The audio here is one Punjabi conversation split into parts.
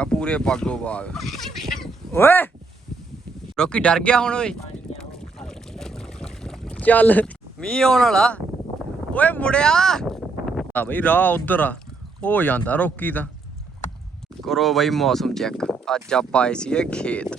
ਆ ਪੂਰੇ ਬਾਗੋ ਬਾਗ। ਓਏ! ਰੋਕੀ ਡਰ ਗਿਆ ਹੁਣ ਓਏ। ਚੱਲ। ਮੀਂਹ ਆਉਣ ਵਾਲਾ। ਓਏ ਮੁੜਿਆ। ਆ ਬਈ ਰਾਹ ਉਧਰ ਆ। ਹੋ ਜਾਂਦਾ ਰੋਕੀ ਤਾਂ। ਕਰੋ ਬਈ ਮੌਸਮ ਚੈੱਕ। ਅੱਜ ਆਪਾਂ ਆਏ ਸੀ ਖੇਤ।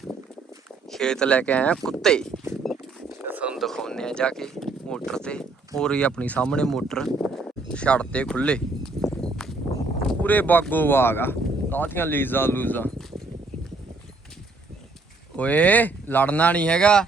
ਖੇਤ ਲੈ ਕੇ ਆਏ ਕੁੱਤੇ। ਤੇ ਤੁਹਾਨੂੰ ਦਿਖਾਉਂਦੇ ਆ ਜਾ ਕੇ ਮੋਟਰ ਤੇ। ਹੋਰ ਹੀ ਆਪਣੀ ਸਾਹਮਣੇ ਮੋਟਰ। ਛੱਡ ਤੇ ਖੁੱਲੇ ਪੂਰੇ ਬਾਗੋ ਬਾਗ ਆ। ਕਾਹਦੀਆਂ ਲੀਜਾ ਲੂਜਾ। ਓਏ, ਲੜਨਾ ਨਹੀਂ ਹੈਗਾ।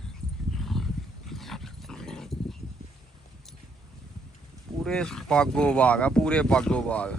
ਪੂਰੇ ਪਾਗੋ ਬਾਗ ਆ, ਪੂਰੇ ਪਾਗੋ ਬਾਗ।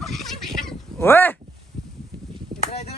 ਓਏ! ਇਧਰ ਇਧਰ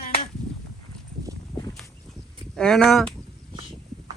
ਆਣਾ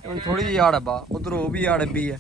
ਹੁਣ ਥੋੜੀ ਜਿਹੀ ਆੜ ਬਾ, ਉਧਰ ਉਹ ਵੀ ਆੜ ਵੀ ਆ।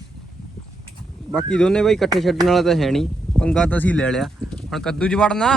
ਬਾਕੀ ਦੋਨੇ ਬਾਈ ਇਕੱਠੇ ਛੱਡਣ ਵਾਲਾ ਤਾਂ ਹੈ ਨਹੀਂ, ਪੰਗਾ ਤਾਂ ਅਸੀਂ ਲੈ ਲਿਆ। ਹੁਣ ਕੱਦੂ ਚ ਵੜਨਾ।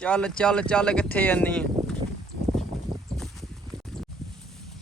ਚੱਲ ਚੱਲ ਚੱਲ ਕਿੱਥੇ ਜਾਨੀ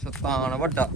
ਸਤਾਨ ਵੱਡਾ।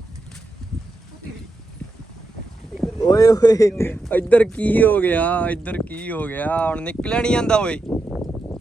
ਓਏ ਓਏ ਇੱਧਰ ਕੀ ਹੋ ਗਿਆ? ਇੱਧਰ ਕੀ ਹੋ ਗਿਆ? ਹੁਣ ਨਿਕਲਿਆ ਨਹੀਂ ਜਾਂਦਾ ਓਏ।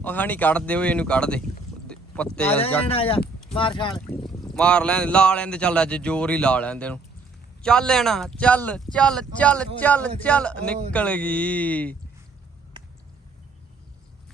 ਉਹ ਹਾਣੀ ਕੱਢ ਦੇ ਓਏ ਇਹਨੂੰ ਕੱਢ ਦੇ। ਪੱਤੇ ਆ ਜਾ ਮਾਰ ਛਾਲ। ਮਾਰ ਲੈਂਦੇ ਲਾ ਲੈਂਦੇ ਚੱਲ ਅੱਜ ਜ਼ੋਰ ਹੀ ਲਾ ਲੈਂਦੇ ਨੂੰ ਚੱਲ ਲੈਣਾ ਚੱਲ ਚੱਲ ਚੱਲ ਚੱਲ ਚੱਲ ਨਿਕਲ ਗਈ।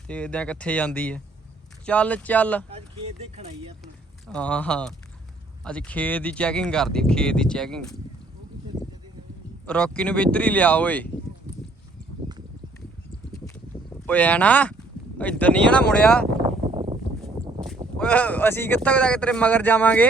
ਤੇ ਇਦਾਂ ਕਿੱਥੇ ਜਾਂਦੀ ਹੈ। ਚੱਲ ਚੱਲ। ਅੱਜ ਖੇਤ ਦੇਖਣ ਆਈ ਆ ਆਪਣਾ। ਹਾਂ ਹਾਂ। ਅੱਜ ਖੇਤ ਦੀ ਚੈਕਿੰਗ ਕਰਦੀ ਹੈ, ਖੇਤ ਦੀ ਚੈਕਿੰਗ ਰੌਕੀ ਨੂੰ ਵੀ ਇੱਧਰ ਹੀ ਲਿਆ ਓਏ। ਓਏ ਐ ਨਾ ਇੱਧਰ ਨਹੀਂ ਆ ਨਾ ਮੁੜਿਆ। ਓਏ ਅਸੀਂ ਕਿੱਥੇ ਤੱਕ ਤੇਰੇ ਮਗਰ ਜਾਵਾਂਗੇ?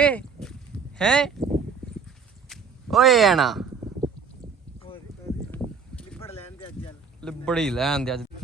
ਹੈ? ਓਏ ਐ ਨਾ। ਲਿਬੜ ਲੈਣ ਦੇ ਅੱਜ ਚੱਲ। ਲਿਬੜੀ ਲੈਣ ਦੇ ਅੱਜ।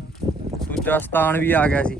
ਦੂਜਾ ਵੀ ਆ ਗਿਆ ਸੀ।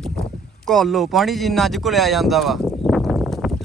ਘੋਲੋ ਪਾਣੀ ਜਿੰਨਾ ਅੱਜ ਘੁਲਿਆ ਜਾਂਦਾ ਵਾ।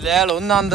ਲੈ ਲਓ ਆਨੰਦ।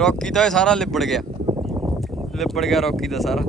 ਰੌਕੀ ਤਾਂ ਸਾਰਾ ਲਿਬੜ ਗਿਆ। ਲਿਬੜ ਗਿਆ ਰੌਕੀ ਦਾ ਸਾਰਾ।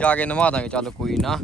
ਜਾ ਕੇ ਨਵਾ ਦਾਂਗੇ, ਚੱਲ ਕੋਈ ਨਾ।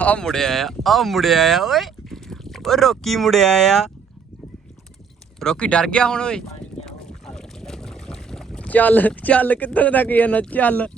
ਆ ਮੁੜਿਆ ਆ ਆ ਮੁੜਿਆ ਆ, ਓਏ। ਓ ਰੌਕੀ ਮੁੜਿਆ ਆ। ਰੌਕੀ ਡਰ ਗਿਆ ਹੁਣ, ਓਏ। ਚੱਲ ਚੱਲ ਕਿੱਧਰ ਤੱਕ ਜਾਣਾ ਚੱਲ।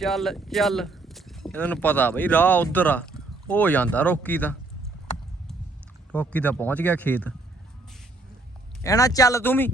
ਚੱਲ ਚੱਲ। ਇਹਨਾਂ ਨੂੰ ਪਤਾ ਬਈ ਰਾਹ ਉਧਰ ਆ। ਹੋ ਜਾਂਦਾ ਰੋਕੀ ਤਾਂ। ਰੋਕੀ ਤਾਂ ਪਹੁੰਚ ਗਿਆ ਖੇਤ। ਐਨਾ ਚੱਲ ਤੂੰ ਵੀ।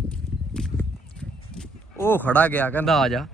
ਉਹ ਖੜਾ ਗਿਆ ਕਹਿੰਦਾ ਆ ਜਾ।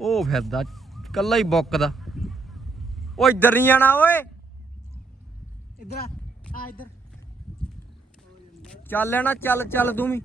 ਉਹ ਫਿਰਦਾ ਕੱਲਾ ਹੀ ਬੁੱਕਦਾ। ਉਹ ਇੱਧਰ ਨਹੀਂ ਆਣਾ ਓਏ। ਇਧਰ ਆ ਆ ਇਧਰ। ਚੱਲ ਲੈਣਾ ਚੱਲ ਚੱਲ ਤੂੰ ਵੀ।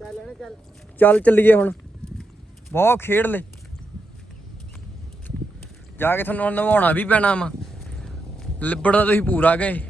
ਚੱਲ ਲੈਣਾ ਚੱਲ। ਚੱਲ ਚੱਲੀਏ ਹੁਣ। ਬਹੁਤ ਖੇਡ ਲੈ। ਜਾ ਕੇ ਤੁਹਾਨੂੰ ਨਵਾਉਣਾ ਵੀ ਪੈਣਾ ਵਾ। ਲਿਬੜਾ ਤੁਸੀਂ ਪੂਰਾ ਗਏ।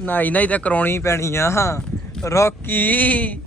ਨਹੀਂ ਨਹੀਂ ਤਾਂ ਕਰਾਉਣੀ ਪੈਣੀ ਆ। ਰੌਕੀ।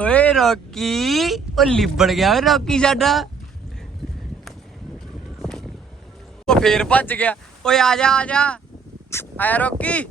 ਓਏ ਰੌਕੀ। ਉਹ ਲਿਬੜ ਗਿਆ ਓਏ ਰੌਕੀ ਸਾਡਾ। ਉਹ ਫੇਰ ਭੱਜ ਗਿਆ। ਓਏ ਆ ਜਾ ਆ ਜਾ। ਆਇਆ ਰੌਕੀ।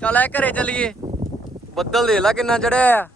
ਚੱਲ ਆ ਘਰੇ ਚਲੀਏ। ਬੱਦਲ ਦੇ ਲਾ ਕਿੰਨਾ ਚੜਿਆ ਆ।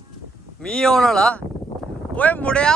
ਮੀਂਹ ਆਉਣ ਵਾਲਾ। ਓਏ ਮੁੜਿਆ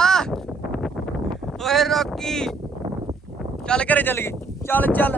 ਓਏ ਰੌਕੀ। ਚੱਲ ਘਰੇ ਚੱਲੀਏ ਚੱਲ ਚੱਲ।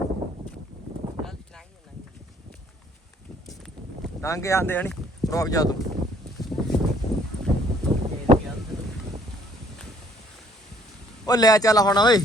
ਲੰਘ ਜਾਂਦੇ ਹਣੀ ਰੁਕ ਜਾ ਤੂੰ। ਓ ਲੈ ਚੱਲ ਹੁਣ ਓਏ।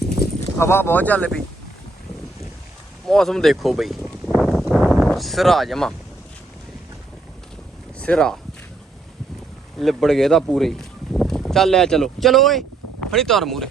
ਹਵਾ ਬਹੁਤ ਚੱਲ ਪਈ। ਮੌਸਮ ਦੇਖੋ ਬਈ। ਸਿਰਾ ਜਮਾ। ਸਿਰਾ। ਲਿਬੜ ਗਏ ਦਾ ਪੂਰੇ। ਚੱਲ ਲੈ ਚਲੋ। ਚਲੋ ਓਏ। ਫੜੀ ਤਾਰ ਮੂਰੇ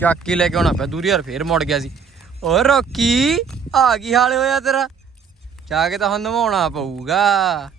ਚੱਕ ਕੇ ਲੈ ਕੇ ਆਉਣਾ ਪਿਆ ਦੂਰੀ ਯਾਰ ਫੇਰ ਮੁੜ ਗਿਆ ਸੀ। ਓ ਰੋਕੀ ਆ ਕੀ ਹਾਲ ਹੋਇਆ ਤੇਰਾ? ਜਾ ਕੇ ਤਾਂ ਹੁਣ ਨਵਾਉਣਾ ਪਊਗਾ।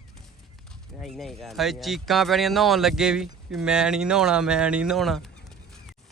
ਨਹੀਂ ਨਹੀਂ ਹਾਏ ਚੀਕਾਂ ਪੈਣੀਆਂ ਨਹਾਉਣ ਲੱਗੇ ਵੀ ਵੀ ਮੈਂ ਨਹੀਂ ਨਹਾਉਣਾ ਮੈਂ ਨਹੀਂ ਨਹਾਉਣਾ।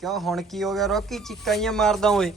ਕਿਉਂ ਹੁਣ ਕੀ ਹੋ ਗਿਆ ਰੋਕੀ? ਚੀਕਾਂ ਹੀ ਮਾਰਦਾ ਓਏ।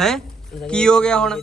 ਹੈ? ਕੀ ਹੋ ਗਿਆ ਹੁਣ?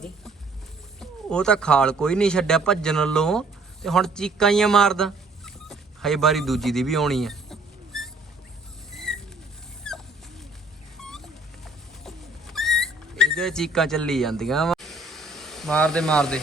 ਉਹ ਤਾਂ ਖਾਲ ਕੋਈ ਨਹੀਂ ਛੱਡਿਆ ਭੱਜਣ ਵੱਲੋਂ ਤੇ ਹੁਣ ਚੀਕਾਂ ਹੀ ਮਾਰਦਾ। ਹਾਏ ਬਾਰੀ ਦੂਜੀ ਦੀ ਵੀ ਆਉਣੀ ਆ। ਦੇ ਚੀਕਾਂ ਚੱਲੀ ਜਾਂਦੀਆਂ ਵਾ। ਮਾਰਦੇ ਮਾਰਦੇ।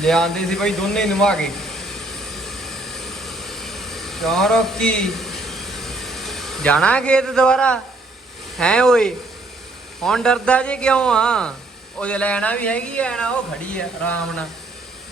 ਲਿਆਂਦੇ ਸੀ ਬਾਈ ਦੋਨੇ ਨਵਾ ਕੇ। ਚਾਰੋ ਕੀ ਜਾਣਾ ਖੇਤ ਦੁਬਾਰਾ? ਹੈ ਓਏ, ਹੁਣ ਡਰਦਾ ਜੇ ਕਿਉਂ ਆ? ਉਹਦੇ ਲੈਣਾ ਵੀ ਹੈਗੀ ਐਣਾ ਉਹ ਖੜੀ ਆ ਆਰਾਮ ਨਾਲ।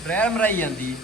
ਡਰੈਰ ਮਰਾਈ ਜਾਂਦੀ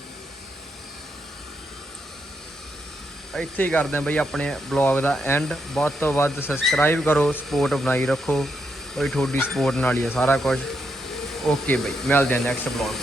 ਇੱਥੇ ਹੀ ਕਰਦੇ ਆ ਬਈ ਆਪਣੇ ਬਲੌਗ ਦਾ ਐਂਡ। ਵੱਧ ਤੋਂ ਵੱਧ ਸਬਸਕ੍ਰਾਈਬ ਕਰੋ ਸਪੋਰਟ ਬਣਾਈ ਰੱਖੋ। ਕੋਈ ਤੁਹਾਡੀ ਸਪੋਰਟ ਨਾਲ ਹੀ ਆ ਸਾਰਾ ਕੁਝ ਓਕੇ ਬਾਈ ਮਿਲਦੇ ਆ ਨੈਕਸਟ ਬਲੌਗ